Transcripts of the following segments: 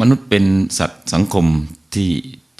มนุษย์เป็นสัตว์สังคมที่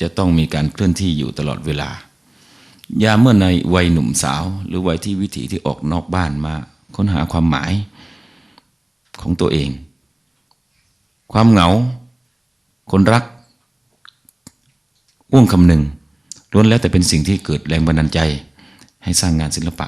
จะต้องมีการเคลื่อนที่อยู่ตลอดเวลา ยามเมื่อในวัยหนุ่มสาว หรือวัยที่วิถีที่ออกนอกบ้านมา ค้นหาความหมายของตัวเอง ความเหงา คนรัก อ้วงคำหนึ่งล้วนแล้วแต่เป็นสิ่งที่เกิดแรงบันดาลใจ ให้สร้างงานศิลปะ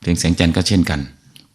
เพลงแสงจันทร์ก็เช่นกัน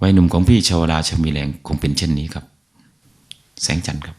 วัยหนุ่มของพี่ชาวราชมีแรงคงเป็นเช่นนี้ครับ แสงจันทร์ครับ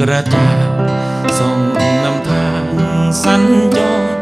กระจาส่งนำทางสัญจร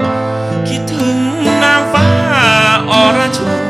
คิดถึงนางฟ้าอรชร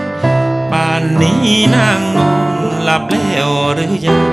ป่านนี้นางนอนหลับแล้วหรือยัง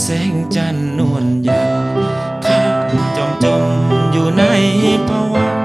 แสงจันทร์นวลยาวข้าจอมจมอยู่ในภวัง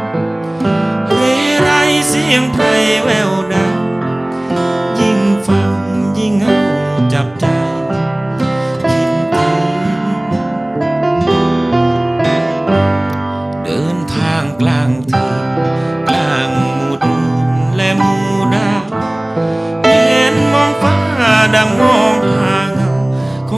เรไรเสียงไพรแวว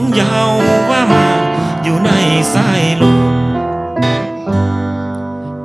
ของยาวว่ามาอยู่ในสายลม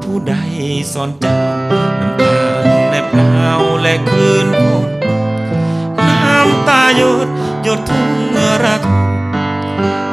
ผู้ใดสอนเจ้าน้ำตาแนบหนาและคืนคงน้ำตาหยดหยดทุ่งรัก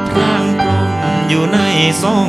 พรางกลมอยู่ในซอง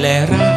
และรัก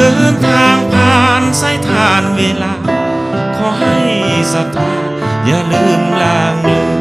เดินทางผ่านสายทานเวลา ขอให้ศรัทธาอย่าลืมลางลืม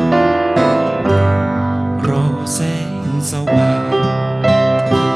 รอแสงสว่าง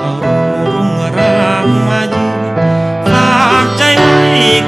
เอารุ่งรุ่งรางมายืนฝากใจไว้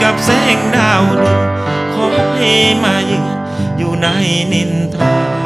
กับแสงดาวดือนขอให้มายืนอยู่ในนินทรา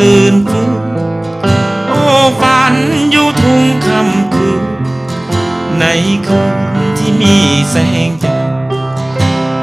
ตื่นฟื้นโอ้ฝันอยู่ทุ่งคำคืนในคืนที่มีแสงจันทร์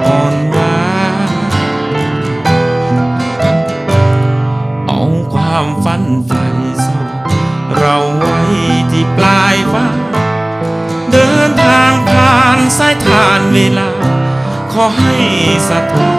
อ่อนหวานเอาความฝันใฝ่สอเราไว้ที่ปลายฟ้าเดินทางผ่านสายทานเวลาขขอให้ศรัทธา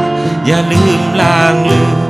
อย่าลืมลางลืม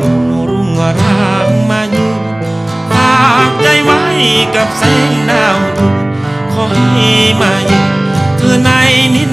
รุ่งรุ่งรางมายืนฝากใจไว้กับแสงดาวดวงขอให้มายืนเธอในนิ